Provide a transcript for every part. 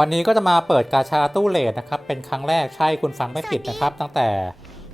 วันนี้ก็จะมาเปิดกาชาตู้เลทนะครับ เป็นครั้งแรกใช่คุณฟังไม่ผิดนะครับ ตั้งแต่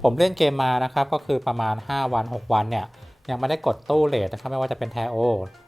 ผมเล่นเกมมานะครับ ก็คือประมาณ 5 วัน 6 วันเนี่ย ยังไม่ได้กดตู้เลทนะครับ ไม่ว่าจะเป็นแทโอ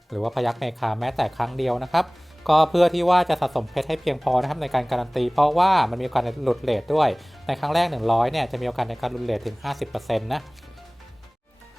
หรือว่าพยักเมคาแม้แต่ครั้งเดียวนะครับ ก็เพื่อที่ว่าจะสะสมเพชรให้เพียงพอนะครับในการการันตี เพราะว่ามันมีโอกาสหลุดเลทด้วย ในครั้งแรก 100เนี่ยจะมีโอกาสในการหลุดเลทถึง 50%นะ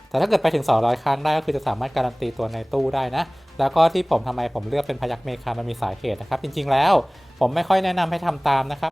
แต่ถ้าเกิดไปถึง 200 ครั้งได้ก็คือจะสามารถการันตีตัวในตู้ได้นะ แล้วก็ที่ผมทำไมผมเลือกเป็นพยักเมคามันมีสาเหตุนะครับ จริงๆแล้ว ผมไม่ค่อยแนะนำให้ทำตามนะครับ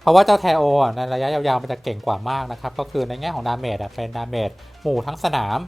เพราะว่าเจ้าแทโอในระยะยาวๆมันจะเก่งกว่ามากนะครับ ก็คือในแง่ของดาเมจเป็นดาเมจหมู่ทั้งสนาม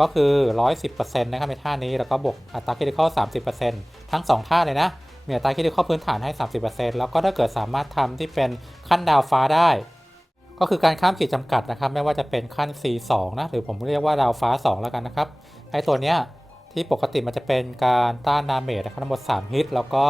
ก็คือ 110%นะครับในท่านี้แล้วก็บวกอัตราคิดิคอล30%ทั้ง 2 ท่าเลยนะมีอัตราคิดิคอลพื้นฐานให้ 30%แล้วก็ถ้าเกิดสามารถทำที่เป็นขั้นดาวฟ้าได้ ก็คือการข้ามขีดจำกัดนะครับ ไม่ว่าจะเป็นขั้น C2 นะหรือผมเรียกว่าดาวฟ้า 2 แล้วกันนะครับไอตัวเนี้ยที่ปกติมันจะเป็นการต้านดาเมจนะครับทั้งหมด 3 ฮิต แล้วก็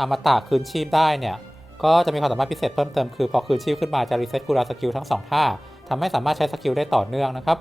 อมตะคืนชีพได้เนี่ย ก็จะมีความสามารถพิเศษเพิ่มเติมคือพอคืนชีพขึ้นมาจะรีเซ็ตคูลาสกิลทั้ง 2 ท่าทำให้สามารถใช้สกิลได้ต่อเนื่องนะครับ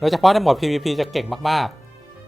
โดยเฉพาะในโหมด PVP จะเก่งมาก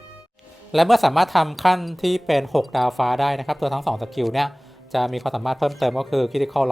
ๆ และเมื่อสามารถทำขั้นที่เป็น 6 ดาวฟ้าได้นะครับ ตัวทั้ง 2 สกิลเนี่ยจะมีความสามารถเพิ่มเติมก็คือ critical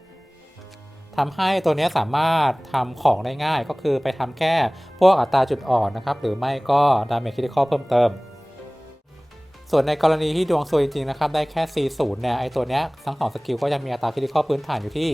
100%ทำให้ตัวนี้สามารถทำของได้ง่ายก็คือไปทำแค่พวกอัตราจุดอ่อนนะครับ หรือไม่ก็ดาเมจคริติคอลเพิ่มเติม ส่วนในกรณีที่ดวงซวยจริงๆนะครับ ได้แค่ C0 เนี่ย ไอตัวเนี้ยทั้งสองสกิลก็ยังมีอัตราคริติคอลพื้นฐานอยู่ที่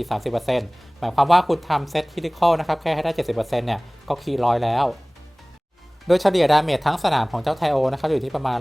30%หมายความว่าคุณทำเซตคริติคอลนะครับ แค่ให้ได้ 70%เนี่ย ก็คีร้อยแล้ว โดยเฉลี่ยดาเมจทั้งสนามของเจ้าไทโอนะครับ อยู่ที่ประมาณ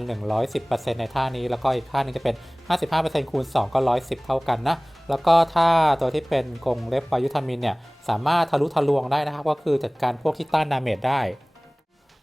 110%ในท่านี้ แล้วก็อีกท่าหนึงจะเป็น 55%คูณ 2 ก็ 110 เท่ากันนะ แล้วก็ถ้าตัวที่เป็นกงเล็บวายุทามินเนี่ย สามารถทะลุทะลวงได้นะครับ ก็คือจัดการพวกที่ต้านดาเมจได้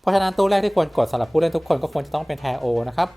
เพราะฉะนั้นตู้แรกที่ควรกดสำหรับผู้เล่นทุกคนก็ควรจะต้องเป็นแทโอนะครับ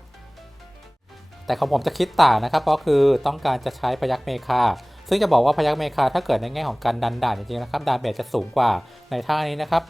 แต่ของผมจะคิดต่างนะครับก็คือต้องการจะใช้พยักเมคาซึ่งจะบอกว่าพยักเมคาถ้าเกิดในแง่ของการดันด่านจริงๆนะครับดาเมจจะสูงกว่าในท่านี้นะครับ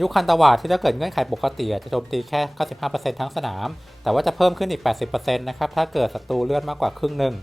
ยุคคันตวาดที่ถ้าเกิดเงื่อนไขปกติจะโจมตีแค่ 95%ทั้งสนาม แต่ว่าจะเพิ่มขึ้นอีก 80%นะครับถ้าเกิดศัตรูเลือดมากกว่าครึ่งหนึ่ง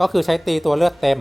ก็คือใช้ตีตัวเลือดเต็ม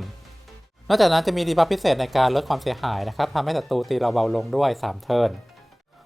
นอกจากนั้นจะมีดีบัฟพิเศษในการลดความเสียหายนะครับทำให้ศัตรูตีเราเบาลงด้วย 3 เทิร์น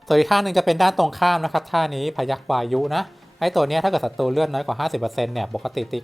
ส่วนอีกท่าหนึ่งจะเป็นด้านตรงข้ามนะครับท่านี้พยักวายุนะ ไอ้ตัวเนี้ยถ้าเกิดศัตรูเลือดน้อยกว่า 50%เนี่ย ปกติตี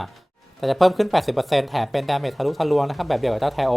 95 แต่จะเพิ่มขึ้น 80%แถมเป็นดาเมจทะลุทะลวงนะครับแบบเดียวกับเจ้าไทโอ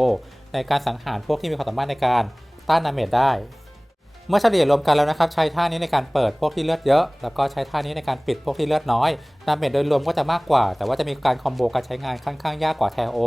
ในการสังหารพวกที่มีความสามารถในการต้านดาเมจได้ เมื่อเฉลี่ยรวมกันแล้วนะครับ ใช้ท่านี้ในการเปิดพวกที่เลือดเยอะ แล้วก็ใช้ท่านี้ในการปิดพวกที่เลือดน้อย ดาเมจโดยรวมก็จะมากกว่า แต่ว่าจะมีการคอมโบการใช้งานค่อนข้างยากกว่าแทโอ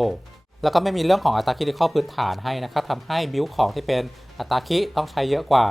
แล้วก็ไม่มีเรื่องของอัตราคิดิคอพื้นฐานให้นะครับทำให้บิวของที่เป็นอัตราคิต้องใช้เยอะกว่า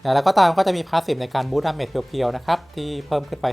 อย่างไรก็ตามก็จะมีพาสซีฟในการบูตดาเมจเพียวๆนะครับที่เพิ่มขึ้นไป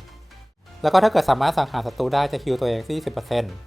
15%แล้วก็ถ้าเกิดสามารถสังหารศัตรูได้จะฮิวตัวเองที่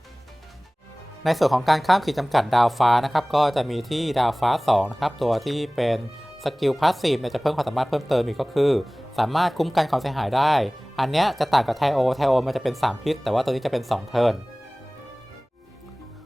10%ในส่วนของการข้ามขีดจำกัดดาวฟ้านะครับก็จะมีที่ดาวฟ้า2นะครับตัวที่เป็นสกิลพาสซีฟเนี่ยจะเพิ่มความสามารถเพิ่มเติมอีกก็คือ สามารถคุ้มกันความเสียหายได้ อันเนี้ยจะต่างกับไทโอไทโอมันจะเป็น 3 พิษ แต่ว่าตัวนี้จะเป็น 2 เทิร์น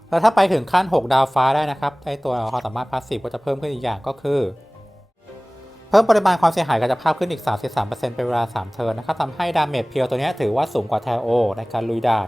แล้วถ้าไปถึงขั้น 6 ดาวฟ้าได้นะครับไอตัวความสามารถพาสซีฟก็จะเพิ่มขึ้นอีกอย่างก็คือ พิ่มปริมาณความเสียหายกายภาพขึ้นอีก 33%เป็นเวลา 3 เทิร์นนะครับทำให้ดาเมจเพียวตัวนี้ถือว่าสูงกว่าแทโอในการลุยด่าน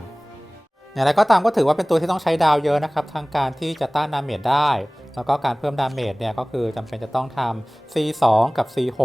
อย่างไรก็ตามก็ถือว่าเป็นตัวที่ต้องใช้ดาวเยอะนะครับทางการที่จะต้านดาเมจได้ แล้วก็การเพิ่มดาเมจเนี่ยก็คือจำเป็นจะต้องทำ C2 กับ C6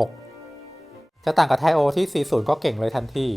จะต่างกับไทโอที่ C0 ก็เก่งเลยทันที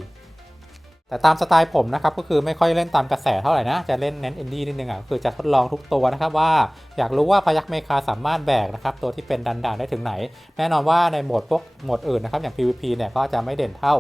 แต่ตามสไตล์ผมนะครับก็คือไม่ค่อยเล่นตามกระแสเท่าไหร่นะ จะเล่นเน้นอินดี้นิดนึงอะคือจะทดลองทุกตัวนะครับว่าอยากรู้ว่าพยักเมคาสามารถแบกนะครับตัวที่เป็นดันดานได้ถึงไหน แน่นอนว่าในโหมดพวกโหมดอื่นนะครับอย่าง PVP เนี่ยก็จะไม่เด่นเท่า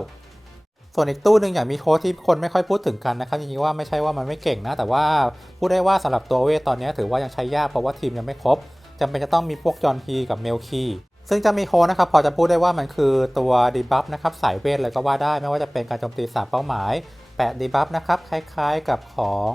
ส่วนอีกตู้หนึ่งอย่างมีโค้ดที่คนไม่ค่อยพูดถึงกันนะครับจริงๆว่าไม่ใช่ว่ามันไม่เก่งนะ แต่ว่าพูดได้ว่าสำหรับตัวเวทตอนนี้ถือว่ายังใช้ยากเพราะว่าทีมยังไม่ครบจำเป็นจะต้องมีพวกจอห์นพีกับเมลคี ซึ่งจะมีโค้ดนะครับพอจะพูดได้ว่ามันคือตัวดีบัฟนะครับสายเวทเลยก็ว่าได้ไม่ว่าจะเป็นการโจมตีสามเป้าหมายแปะดีบัฟนะครับคล้ายๆกับของ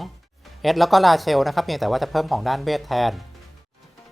เอสแล้วก็ลาเชลนะครับเพียงแต่ว่าจะเพิ่มของด้านเวทแทน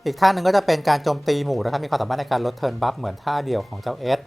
อีกท่าหนึ่งก็จะเป็นการโจมตีหมู่นะครับมีความสามารถในการลดเทิร์นบัฟเหมือนท่าเดียวของเจ้าเอส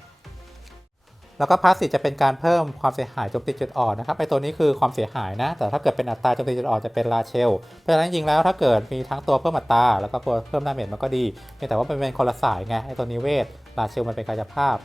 แล้วก็พาสซีฟจะเป็นการเพิ่มความเสียหายโจมตีจุดอ่อนนะครับไอตัวนี้คือความเสียหายนะ แต่ถ้าเกิดเป็นอัตราโจมตีจุดอ่อนจะเป็นลาเชล เพราะฉะนั้นจริงแล้วถ้าเกิดมีทั้งตัวเพิ่มอัตราแล้วก็ตัวเพิ่มดาเมจมันก็ดีเพียงแต่ว่ามันเป็นคนละสายไงไอตัวนี้เวทลาเชลมันเป็นกายภาพ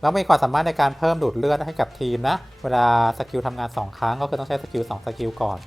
แล้วมีความสามารถในการเพิ่มดูดเลือดให้กับทีมนะ เวลาสกิลทำงาน 2 ครั้งก็คือต้องใช้สกิล2สกิลก่อน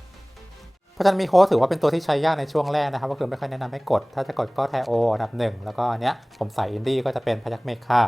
เพราะฉะนั้นมีโค้ดถือว่าเป็นตัวที่ใช้ยากในช่วงแรกนะครับ ก็คือไม่ค่อยแนะนำให้กด ถ้าจะกดก็แทโออันดับหนึ่งแล้วก็อันเนี้ยผมใส่อินดี้ก็จะเป็นพยักเมฆค่ะ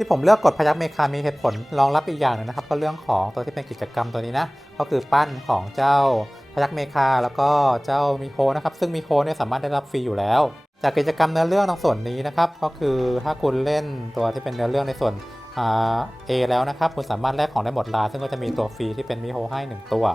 ที่ผมเลือกกดพยักเมคามีเหตุผลรองรับอีกอย่างหนึงนะครับ ก็เรื่องของตัวที่เป็นกิจกรรมตัวนี้นะก็คือปั้นของเจ้าพยักเมคาแล้วก็เจ้ามิโฮนะครับ ซึ่งมิโฮเนี่ยสามารถได้รับฟรีอยู่แล้ว จากกิจกรรมเนื้อเรื่องตรงส่วนนี้นะครับ ก็คือถ้าคุณเล่นตัวที่เป็นเนื้อเรื่องในส่วนอ่า A แล้วนะครับ คุณสามารถแลกของได้หมดลาซึ่งก็จะมีตัวฟรีที่เป็นมิโฮให้หนึ่งตัว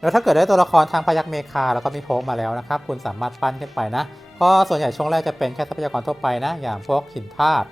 แล้วถ้าเกิดได้ตัวละครทางพยักเมคาแล้วก็มิโฮมาแล้วนะครับ คุณสามารถปั้นขึ้นไปนะ ก็ส่วนใหญ่ช่วงแรกจะเป็นแค่ทรัพยากรทั่วไปนะ อย่างพวกหินธาตุ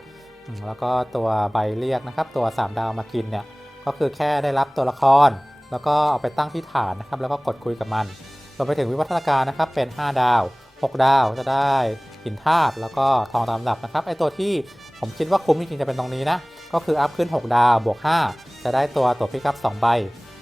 แล้วก็ตัวใบเรียกนะครับ ตัว 3 ดาวมากินเนี่ยก็คือแค่ได้รับตัวละคร แล้วก็เอาไปตั้งที่ฐานนะครับ แล้วก็กดคุยกับมันรวมไปถึงวิวัฒนาการนะครับเป็น 5 ดาว 6 ดาวจะได้หินธาตุแล้วก็ทองตามลำดับนะครับไอตัวที่ผมคิดว่าคุ้มจริงๆจะเป็นตรงนี้นะก็คืออัพขึ้น 6 ดาวบวก 5 จะได้ตัวตัวพิกัพ2ใบ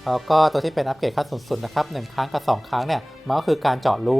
แล้วก็ตัวที่เป็นอัปเกรดขั้นสูงสุดนะครับ1ครั้งกับ 2 ครั้งเนี่ยมันก็คือการเจาะรู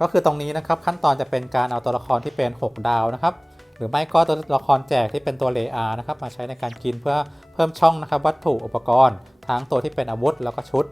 ก็คือตรงนี้นะครับขั้นตอนจะเป็นการเอาตัวละครที่เป็น 6 ดาวนะครับ รือไม่ก็ตัวละครแจกที่เป็นตัวเลอานะครับมาใช้ในการกินเพื่อเพิ่มช่องนะครับวัตถุอุปกรณ์ ทั้งตัวที่เป็นอาวุธแล้วก็ชุด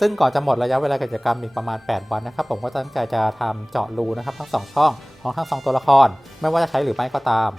ซึ่งก่อนจะหมดระยะเวลากิจกรรมอีกประมาณ 8 วันนะครับ ผมก็ตั้งใจจะทำเจาะรูนะครับทั้ง 2 ช่องของทั้ง 2 ตัวละคร ไม่ว่าจะใช้หรือไม่ก็ตาม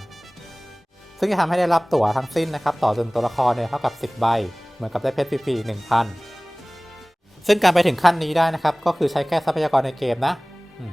ซึ่งจะทำให้ได้รับตั๋วทั้งสิ้นนะครับต่อหนึ่งตัวละครเนี่ยเท่ากับ 10 ใบ เหมือนกับได้เพชรฟรีๆอีก1,000ซึ่งการไปถึงขั้นนี้ได้นะครับก็คือใช้แค่ทรัพยากรในเกมนะอื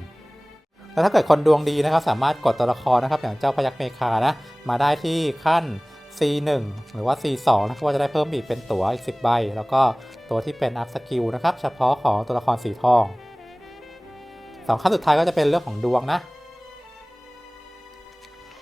แล้วถ้าเกิดคนดวงดีนะครับ สามารถกดตัวละครนะครับ อย่างเจ้าพยักเมคานะมาได้ที่ขั้น C1 หรือว่า C2 นะครับก็จะได้เพิ่มอีกเป็นตั๋วอีก 10 ใบ แล้วก็ตัวที่เป็นอัพสกิลนะครับ เฉพาะของตัวละครสีทองสองขั้นสุดท้ายก็จะเป็นเรื่องของดวงนะ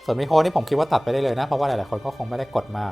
ส่วนมิโฮนี่ผมคิดว่าตัดไปได้เลยนะ เพราะว่าหลาย ๆ คนก็คงไม่ได้กดมา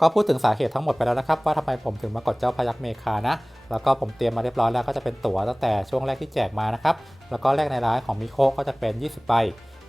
ก็พูดถึงสาเหตุทั้งหมดไปแล้วนะครับ ว่าทำไมผมถึงมากดเจ้าพยักเมคานะ แล้วก็ผมเตรียมมาเรียบร้อยแล้วก็จะเป็นตั๋วตั้งแต่ช่วงแรกที่แจกมานะครับ แล้วก็แรกในร้านของมิโคก็จะเป็น 20ใบ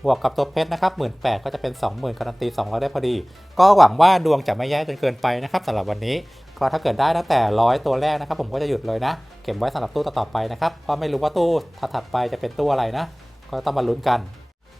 บวกกับตัวเพชรนะครับ18,000ก็จะเป็น 20,000การันตี200ได้พอดี ก็หวังว่าดวงจะไม่แย่จนเกินไปนะครับสำหรับวันนี้ ก็ถ้าเกิดได้ตั้งแต่ร้อยตัวแรกนะครับผมก็จะหยุดเลยนะ เก็บไว้สำหรับตู้ต่อไปนะครับเพราะไม่รู้ว่าตู้ถัดไปจะเป็นตู้อะไรนะ ก็ต้องมาลุ้นกัน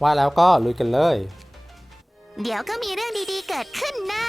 ว่าแล้วก็ลุยกันเลย เดี๋ยวก็มีเรื่องดีๆเกิดขึ้นนะ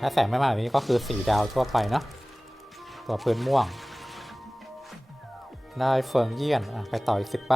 ถ้าแสงไม่มาแบบนี้ก็คือ4ดาวทั่วไปเนาะตัวพื้นม่วง ได้เฟิงเยี่ยนไปต่ออีก10ใบ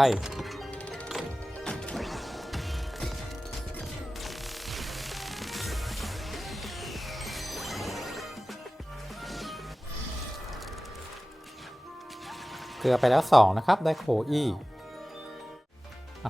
เกลือไปแล้ว 2 นะครับ ได้โคอี้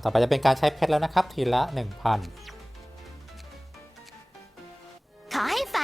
ต่อไปจะเป็นการใช้เพชรแล้วนะครับ ทีละ 1,000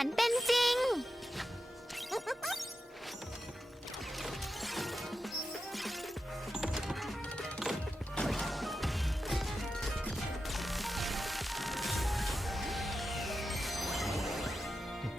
ฝันเป็นจริง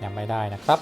ยังไม่ได้นะครับ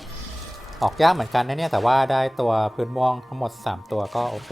ออกยากเหมือนกันนะเนี่ย แต่ว่าได้ตัวพื้นม่วงทั้งหมด 3 ตัวก็โอเค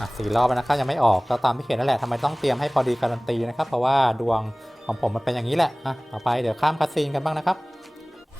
อะสี่รอบแล้วนะครับยังไม่ออกก็ตามที่เขียนนั่นแหละทำไมต้องเตรียมให้พอดีการันตีนะครับ เพราะว่าดวงของผมมันเป็นอย่างนี้แหละอะต่อไปเดี๋ยวข้ามคัสซีนกันบ้างนะครับ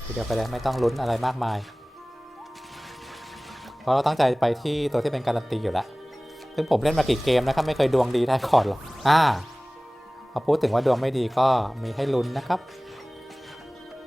ทีเดียวไปเลยไม่ต้องลุ้นอะไรมากมาย เพราะเราตั้งใจไปที่ตัวที่เป็นการันตีอยู่แล้วซึ่งผมเล่นมากี่เกมนะครับไม่เคยดวงดีได้คอร์ดหรอกอ่าพอพูดถึงว่าดวงไม่ดีก็มีให้ลุ้นนะครับ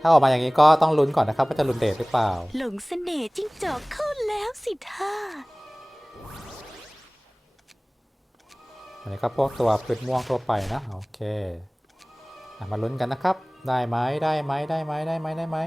ถ้าออกมาอย่างนี้ก็ต้องลุ้นก่อนนะครับว่าจะลุ้นเดทหรือเปล่า หลงเสน่ห์จิ้งจอกเข้าแล้วสิท่า อันนี้ก็พวกตัวพืชม่วงทั่วไปนะโอเคอะมาลุ้นกันนะครับ ได้ไหมได้ไหมได้ไหมได้ไหมได้ไหม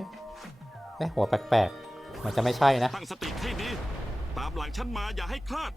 เอ๊ะหัวแปลกๆมันจะไม่ใช่นะตั้งสติให้ดีตามหลังฉันมาอย่าให้คลาด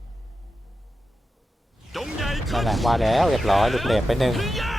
จงใหญ่นั่ขึ้นนแหละว่าแล้วเรียบร้อยหลุดเลทไปหนึ่งย่า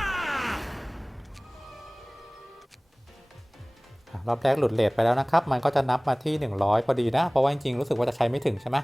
อะรอบแรกหลุดเลทไปแล้วนะครับ มันก็จะนับมาที่ 100พอดีนะ เพราะว่าจริงๆรู้สึกว่าจะใช้ไม่ถึงใช่ไหม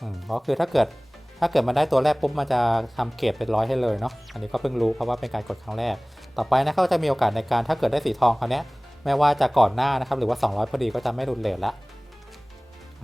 อืมเพราะคือถ้าเกิด ถ้าเกิดมันได้ตัวแรกปุ๊บมันจะทำเกรดเป็นร้อยให้เลยเนาะ อันนี้ก็เพิ่งรู้เพราะว่าเป็นการกดครั้งแรก ต่อไปนะเขาจะมีโอกาสในการถ้าเกิดได้สีทองคราวเนี้ยไม่ว่าจะก่อนหน้านะครับหรือว่า 200พอดีก็จะไม่หลุดเลทละ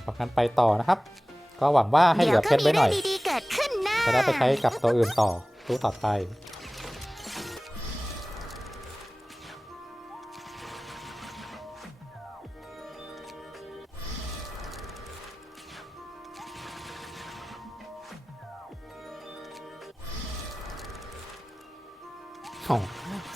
เพราะงั้นไปต่อนะครับ ก็หวังว่าให้เหเดี๋ลืยวอเพก็ชรมีไว้หเรื่น่อองยดีๆเกิดขึ้นนะจะได้ไปใช้กับตัวอื่นต่อตู้ต่อไป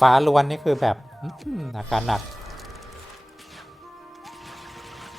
ฟ้าล้วนนี่คือแบบอื้อหืออาการหนัก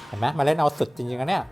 เห็นไหมมาเล่นเอาสุดจริงๆนะเนี่ย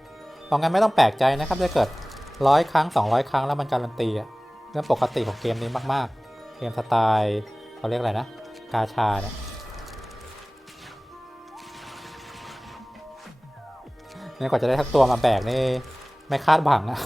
เพราะงั้นไม่ต้องแปลกใจนะครับถ้าเกิดร้อยครั้ง 200 ครั้งแล้วมันการันตีเรื่องปกติของเกมนี้มากๆ เกมสไตล์เขาเรียกอะไรนะ กาชาเนี่ยนี่กว่าจะได้ทักตัวมาแบกนี่ไม่คาดหวังอะ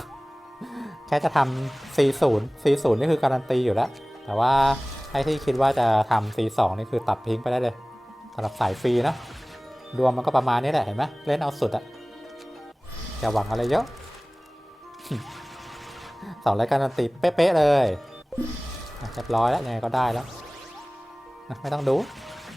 แค่จะทำ C0 C0 นี่คือการันตีอยู่แล้ว แต่ว่า ไอ้ที่คิดว่าจะทำ C2 นี่คือตัดทิ้งไปได้เลยสำหรับสายฟรีนะ ดวงมันก็ประมาณนี้แหละเห็นไหมเล่นเอาสุดอะอย่าหวังอะไรเยอะสองรายการันตีเป๊ะๆเลยเรียบร้อยแล้วยังไงก็ได้แล้ว ไม่ต้องดู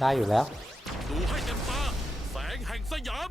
ได้อยู่แล้ว ดูให้เต็มตาแสงแห่งสยาม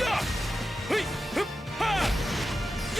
ย่าเฮ้ยฮึบฮ่า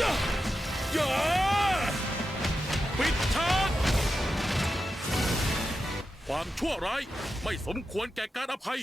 ย่าย่า ปิดฉากความชั่วร้ายไม่สมควรแก่การอภัย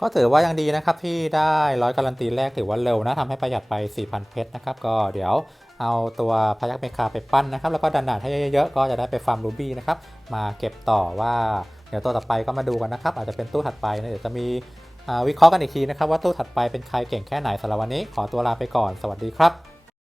ก็ถือว่ายังดีนะครับที่ได้ร้อยการันตีแรกถือว่าเร็วนะทำให้ประหยัดไป 4,000 เพชรนะครับ ก็เดี๋ยวเอาตัวพยักเมคาไปปั้นนะครับ แล้วก็ดันดาให้เยอะๆ ก็จะได้ไปฟาร์มรูบี้นะครับ มาเก็บต่อว่า เดี๋ยวตัวต่อไปก็มาดูกันนะครับ อาจจะเป็นตู้ถัดไปนะเดี๋ยวจะมีอ่าวิเคราะห์กันอีกทีนะครับ ว่าตู้ถัดไปเป็นใครเก่งแค่ไหนสำหรับวันนี้ขอตัวลาไปก่อนสวัสดีครับ